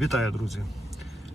Вітаю, друзі!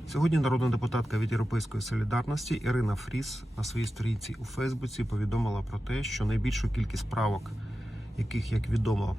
Сьогодні народна депутатка від Європейської солідарності Ірина Фріс на своїй сторінці у Фейсбуці повідомила про те, що найбільшу кількість правок, яких, як відомо,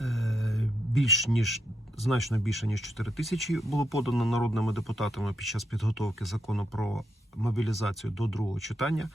е, більш ніж значно більше ніж 4 тисячі, було подано народними депутатами під час підготовки закону про мобілізацію до другого читання.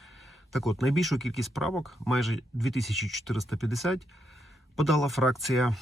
Так от, найбільшу кількість правок, майже 2450, подала фракція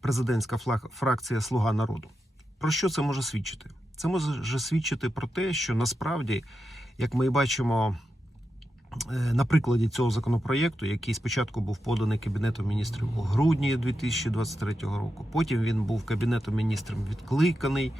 президентська фракція Слуга народу. Про що це може свідчити? Це може свідчити про те, що насправді, як ми бачимо е, на прикладі цього законопроєкту, який спочатку був поданий Кабінетом міністрів у грудні 2023 року, потім він був Кабінетом міністрів відкликаний,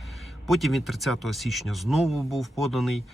потім він 30 січня знову був поданий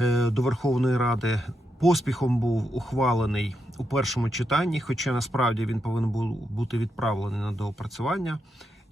е, до Верховної Ради. Поспіхом був ухвалений у першому читанні, хоча насправді він повинен був бути відправлений на доопрацювання.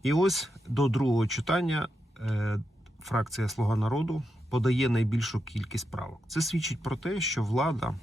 І ось до другого читання е, фракція Слуга народу подає найбільшу кількість правок. Це свідчить про те, що влада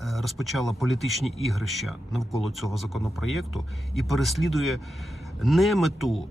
е, розпочала політичні ігрища навколо цього законопроєкту і переслідує не мету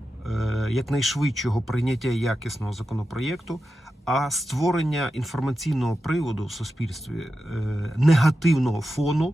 якнайшвидшого прийняття якісного законопроєкту, а створення інформаційного приводу в суспільстві е, негативного фону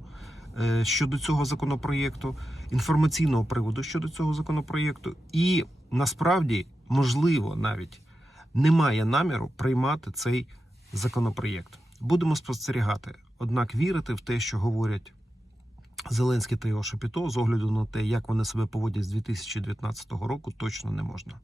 е, щодо цього законопроєкту, інформаційного приводу щодо цього законопроєкту, і насправді, можливо, навіть немає наміру приймати цей законопроєкт. Будемо спостерігати, однак вірити в те, що говорять Зеленський та його Шапіто, з огляду на те, як вони себе поводять з 2019 року, точно не можна.